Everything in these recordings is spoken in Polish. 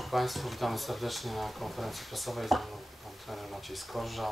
Państwu, witamy serdecznie na konferencji prasowej. Ze mną Pan trener Maciej Skorża.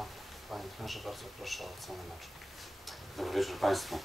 Panie trenerze, bardzo proszę o ocenę meczu. Dobry wieczór Państwu.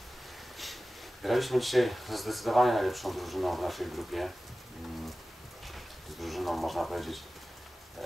Graliśmy dzisiaj ze zdecydowanie najlepszą drużyną w naszej grupie. Mm, Z drużyną, można powiedzieć, e,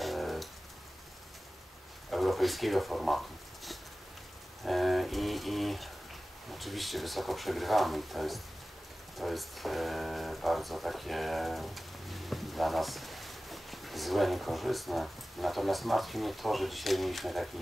europejskiego formatu. E, I, I oczywiście wysoko przegrywamy to jest, to jest e, bardzo takie mm, dla nas złe, niekorzystne. Natomiast martwi mnie to, że dzisiaj mieliśmy taki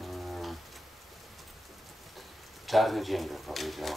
mm, czarny dzień, bym powiedział.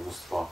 Mnóstwo,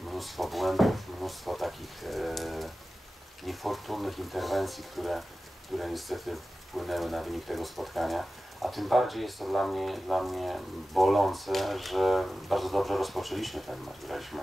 mnóstwo błędów, mnóstwo takich e, niefortunnych interwencji, które, które niestety wpłynęły na wynik tego spotkania. A tym bardziej jest to dla mnie, dla mnie bolące, że bardzo dobrze rozpoczęliśmy ten mecz. Graliśmy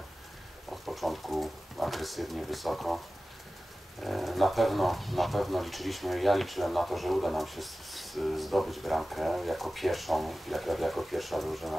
od początku agresywnie, wysoko. E, Na pewno, na pewno liczyliśmy, ja liczyłem na to, że uda nam się zdobyć bramkę jako pierwszą, jako, jako pierwsza drużyna.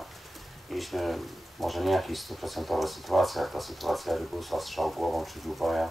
Mieliśmy może nie jakieś stuprocentowe sytuacje, jak ta sytuacja Rybusa, strzał głową czy Duboja,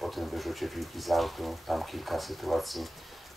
po tym wyrzucie piłki z autu, tam kilka sytuacji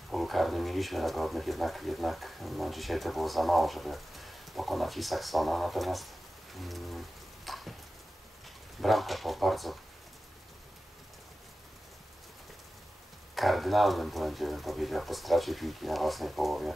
w polu karnym mieliśmy dogodnych, jednak, jednak no, dzisiaj to było za mało, żeby pokonać i Saksona, natomiast mm, bramka po bardzo kardynalnym błędzie, bym powiedział, po stracie piłki na własnej połowie.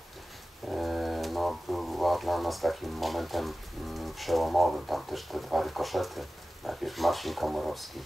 E, No, była dla nas takim momentem mm, przełomowym. Tam też te dwa rykoszety. Najpierw Marcin Komorowski,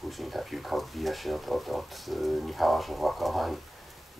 później ta piłka odbija się od, od, od y, Michała Żowłakowa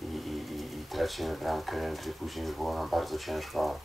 i, i, i, i, tracimy bramkę, gdzie później było nam bardzo ciężko.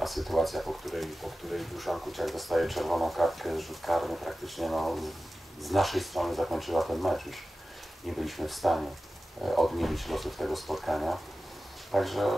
A sytuacja, po której, po której Duszan Kuciak dostaje czerwoną kartkę, rzut karny praktycznie no, z naszej strony zakończyła ten mecz. Już nie byliśmy w stanie odmienić losów tego spotkania. Także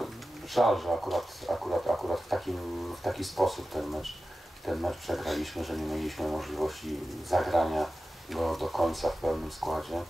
żal, że akurat, akurat, akurat w, takim, w taki sposób ten mecz, ten mecz przegraliśmy, że nie mieliśmy możliwości zagrania go do końca w pełnym składzie.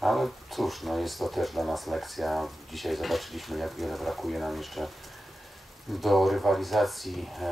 Ale cóż, no jest to też dla nas lekcja. Dzisiaj zobaczyliśmy, jak wiele brakuje nam jeszcze do rywalizacji e,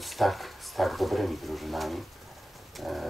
z, tak, z tak dobrymi drużynami e,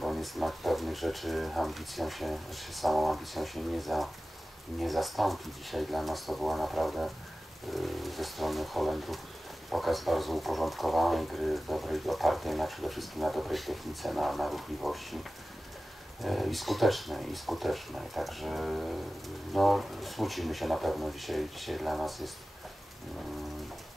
bo nie smak pewnych rzeczy ambicją się, czy samą ambicją się nie, za, nie zastąpi. Dzisiaj dla nas to była naprawdę y, ze strony Holendrów pokaz bardzo uporządkowanej gry, dobrej, opartej na przede wszystkim na dobrej technice, na, na ruchliwości y, i skutecznej, i skutecznej. Także no, smucimy się na pewno dzisiaj. Dzisiaj dla nas jest, mm,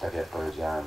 tak jak powiedziałem,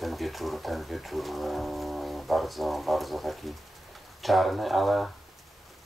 ten wieczór, ten wieczór e, bardzo, bardzo taki czarny, ale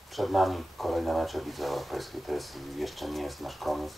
przed nami kolejne mecze Lidze Europejskiej. To jest, jeszcze nie jest nasz koniec.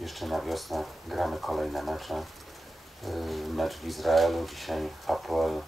Jeszcze na wiosnę gramy kolejne mecze. E, Mecz w Izraelu. Dzisiaj Hapoel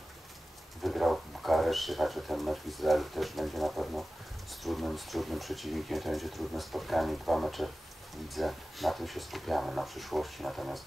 wygrał w Bukareszcie, także ten mecz w Izraelu też będzie na pewno z trudnym, z trudnym przeciwnikiem. To będzie trudne spotkanie. Dwa mecze w lidze. Na tym się skupiamy, na przyszłości. Natomiast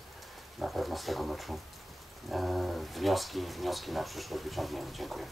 na pewno z tego meczu wnioski, wnioski na przyszłość wyciągniemy. Dziękuję.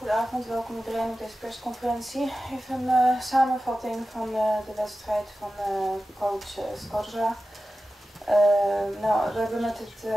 Goedenavond, welkom iedereen op deze persconferentie. Even een samenvatting van de wedstrijd van eh, coach Skorza. Eh, nou, we hebben met het,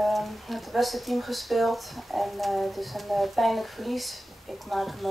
met het beste team gespeeld en het is een pijnlijk verlies. Ik maak me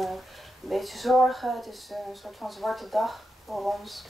een beetje zorgen. Het is een soort van zwarte dag voor ons.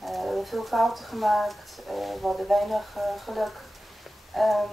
We hebben veel fouten gemaakt. We hadden weinig geluk. Ehm,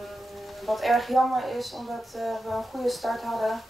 wat erg jammer is, omdat eh, we een goede start hadden.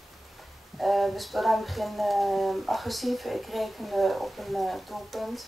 Eh, we speelden aan het begin eh, agressief. Ik rekende op een eh, doelpunt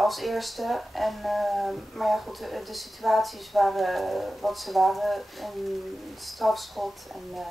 als eerste. En, eh, maar ja, goed, de, situaties waren wat ze waren. Een strafschot en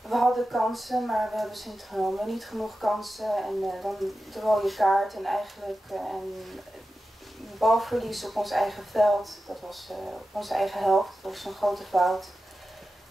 we hadden kansen, maar we hebben ze niet genomen. Niet genoeg kansen en dan de rode kaart en eigenlijk en balverlies op ons eigen veld. Dat was eh, op onze eigen helft. Dat was een grote fout.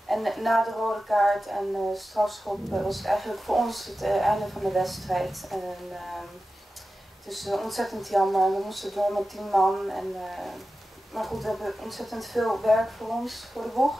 En na de rode kaart en eh, strafschop eh, was het eigenlijk voor ons het einde van de wedstrijd. En, ehm, het is ontzettend jammer. We moesten door met tien man. En, maar goed, we hebben ontzettend veel werk voor ons, voor de boeg.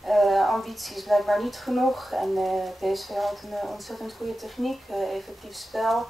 Eh, ambitie is blijkbaar niet genoeg. En eh PSV had een ontzettend goede techniek, effectief spel.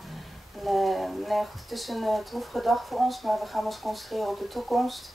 Eh, nee, goed, het is een droevige dag voor ons, maar we gaan ons concentreren op de toekomst.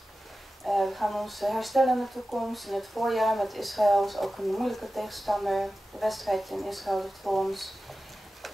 Eh, we gaan ons herstellen in de toekomst. In het voorjaar met Israël is ook een moeilijke tegenstander. De wedstrijd in Israël ligt voor ons.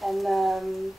En ehm,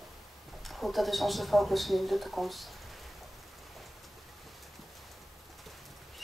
goed, dat is onze focus nu, de toekomst.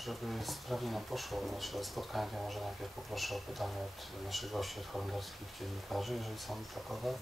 Żeby sprawnie nam poszło nasze spotkanie, to może najpierw poproszę o pytanie od naszych gości, od holenderskich dziennikarzy, jeżeli są takowe.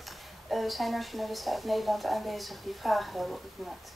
Eh, zijn er journalisten uit Nederland aanwezig die vragen hebben op het moment?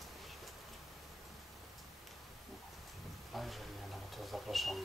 A jeżeli nie ma, no to zapraszam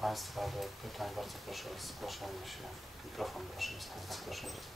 Państwa do pytań. Bardzo proszę o zgłaszanie się. Mikrofon proszę dyspozycji. Proszę bardzo.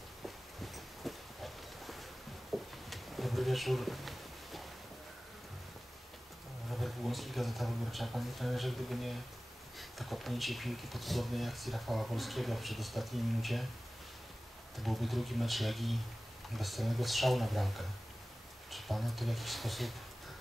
Dobry wieczór. Robert Błąski, Gazeta Wyborcza. Panie trenerze, gdyby nie to kopnięcie piłki po cudownej akcji Rafała Polskiego w przedostatniej minucie, to byłby drugi mecz Legii bez celnego strzału na bramkę. Czy Pana to w jakiś sposób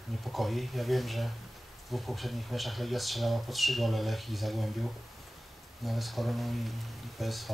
niepokoi? Ja wiem, że w dwóch poprzednich meczach Legia strzelała po trzy gole Lech i Zagłębiu, no ale z Koroną i, i PSV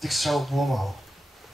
tych strzałów było mało.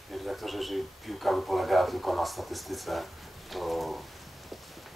Panie redaktorze, jeżeli piłka by polegała tylko na statystyce, to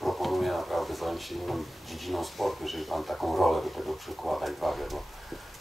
proponuję naprawdę zająć się inną dziedziną sportu, jeżeli Pan taką rolę do tego przykłada i wagę, bo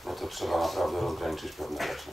no to trzeba naprawdę rozgraniczyć pewne rzeczy.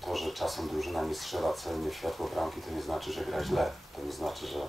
To, że czasem drużyna nie strzela celnie w światło bramki, to nie znaczy, że gra źle. To nie znaczy, że,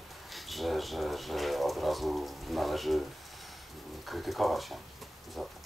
że, że, że od razu należy krytykować się za to.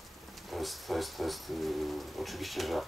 To jest, to jest, to jest yy, oczywiście, że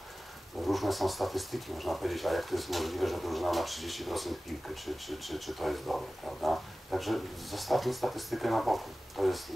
różne są statystyki, można powiedzieć, a jak to jest możliwe, że drużyna ma 30% piłkę, czy, czy, czy, czy to jest dobre, prawda? Także zostawmy statystykę na boku. To jest,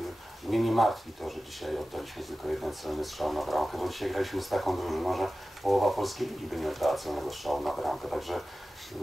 y, mnie nie martwi to, że dzisiaj oddaliśmy tylko jeden celny strzał na bramkę, bo dzisiaj graliśmy z taką drużyną, że połowa polskiej ligi by nie oddała celnego strzału na bramkę, także y,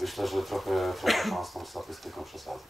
myślę, że trochę, trochę pan z tą statystyką przesadza.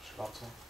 Proszę bardzo.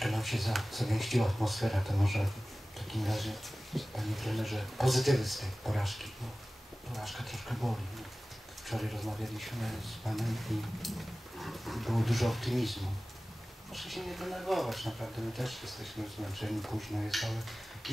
Troszkę nam się za, zagęściła atmosfera, to może w takim razie, panie trenerze, pozytywy z tej porażki, bo porażka troszkę boli. No. Wczoraj rozmawialiśmy z panem i było dużo optymizmu. Proszę się nie denerwować, naprawdę my też jesteśmy zmęczeni, późno jest, ale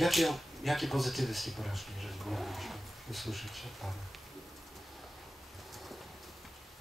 jakie, jakie pozytywy z tej porażki, jeżeli moglibyśmy usłyszeć od pana?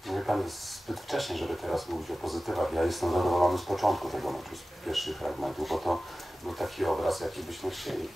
Mówi Pan, zbyt wcześnie, żeby teraz mówić o pozytywach. Ja jestem zadowolony z początku tego meczu, z pierwszych fragmentów, bo to był taki obraz, jaki byśmy chcieli.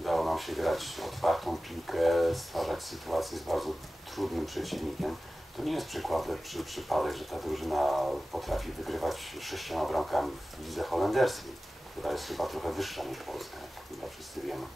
Udało nam się grać otwartą piłkę, stwarzać sytuację z bardzo trudnym przeciwnikiem. To nie jest przykładek, przy, przypadek, że ta drużyna potrafi wygrywać sześcioma bramkami w lidze holenderskiej, która jest chyba trochę wyższa niż Polska, jak chyba wszyscy wiemy.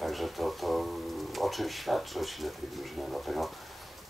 Także to, to o czym świadczy o sile tej drużyny, dlatego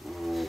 mm,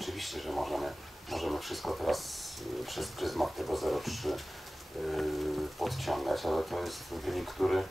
Oczywiście, że możemy, możemy wszystko teraz y, przez pryzmat tego 0,3 y, podciągać, ale to jest wynik, który,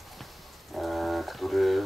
e, który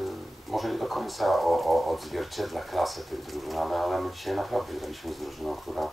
może nie do końca o, o, odzwierciedla klasę tych drużyn, ale, ale my dzisiaj naprawdę graliśmy z drużyną, która,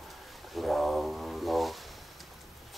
która no,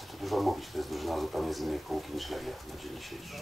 co tu dużo mówić, to jest drużyna zupełnie z innej półki niż Legia na dzień dzisiejszy.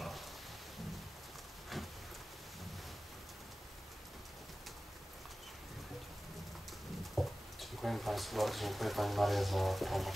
Dziękuję Państwu bardzo. Dziękuję Pani Maria za pomoc.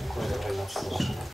Dziękuję.